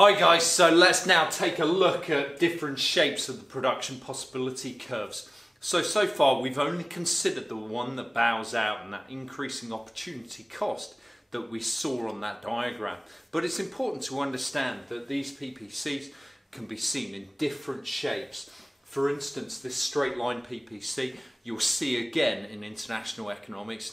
Hi guys, so let's now take a look at different shapes of the production possibility curves. So, so far we've only considered the one that bows out and that increasing opportunity cost that we saw on that diagram. But it's important to understand that these PPCs can be seen in different shapes. For instance, this straight line PPC you'll see again in international economics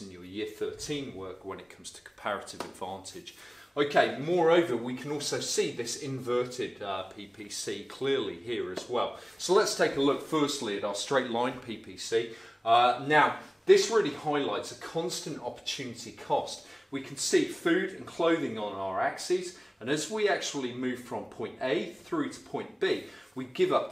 and your year 13 work when it comes to comparative advantage. Okay, moreover, we can also see this inverted uh, PPC clearly here as well. So let's take a look firstly at our straight line PPC. Uh, now, this really highlights a constant opportunity cost. We can see food and clothing on our axes, and as we actually move from point A through to point B, we give up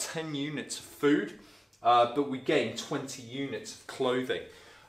10 units of food, uh, but we gain 20 units of clothing.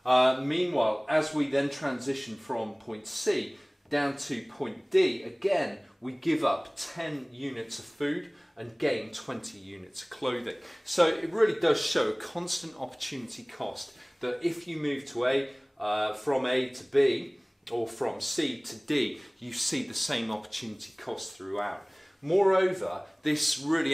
Uh, meanwhile, as we then transition from point C, down to point D, again, we give up 10 units of food and gain 20 units of clothing. So it really does show a constant opportunity cost that if you move to A, uh, from A to B, or from C to D, you see the same opportunity cost throughout. Moreover, this really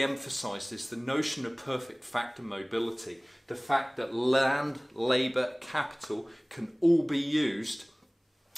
emphasises the notion of perfect factor mobility, the fact that land, labour, capital can all be used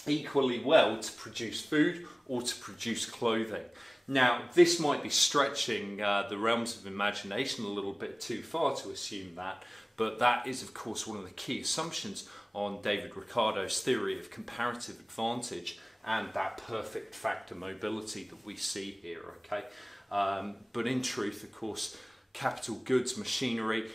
equally well to produce food or to produce clothing. Now, this might be stretching uh, the realms of imagination a little bit too far to assume that, but that is, of course, one of the key assumptions on David Ricardo's theory of comparative advantage and that perfect factor mobility that we see here, okay? Um, but in truth, of course, capital goods, machinery,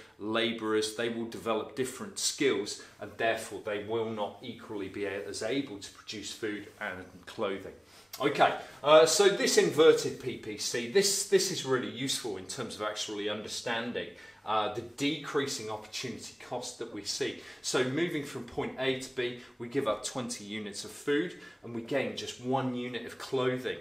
labourers, they will develop different skills and therefore they will not equally be as able to produce food and clothing. Okay, uh, so this inverted PPC, this, this is really useful in terms of actually understanding uh, the decreasing opportunity cost that we see. So moving from point A to B, we give up 20 units of food and we gain just one unit of clothing.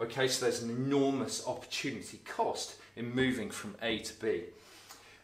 Okay, so there's an enormous opportunity cost in moving from A to B.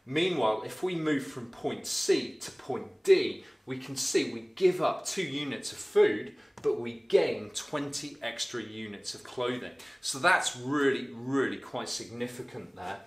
Meanwhile, if we move from point C to point D, we can see we give up two units of food, but we gain 20 extra units of clothing. So that's really, really quite significant there.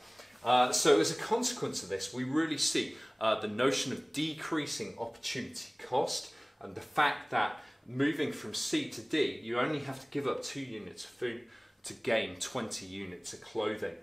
Uh, so as a consequence of this, we really see uh, the notion of decreasing opportunity cost and the fact that moving from C to D, you only have to give up two units of food to gain 20 units of clothing.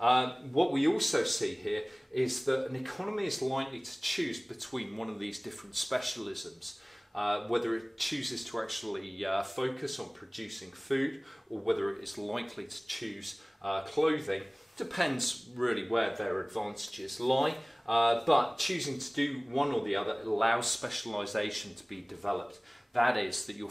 Um, what we also see here is that an economy is likely to choose between one of these different specialisms. Uh, whether it chooses to actually uh, focus on producing food or whether it is likely to choose uh, clothing depends really where their advantages lie. Uh, but choosing to do one or the other allows specialisation to be developed. That is, that your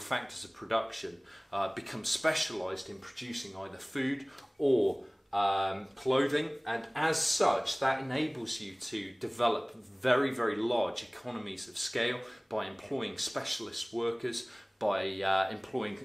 factors of production uh, become specialised in producing either food or um, clothing, and as such, that enables you to develop very, very large economies of scale by employing specialist workers, by uh, employing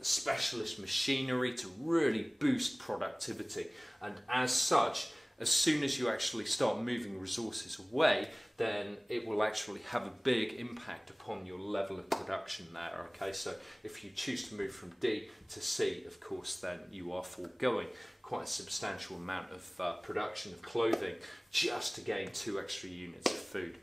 specialist machinery to really boost productivity. And as such, as soon as you actually start moving resources away, then it will actually have a big impact upon your level of production there. Okay, so if you choose to move from D to C, of course, then you are foregoing quite a substantial amount of uh, production of clothing just to gain two extra units of food.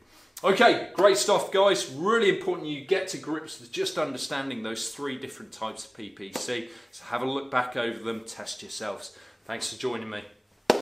Okay, great stuff, guys. Really important you get to grips with just understanding those three different types of PPC. So have a look back over them, test yourselves. Thanks for joining me.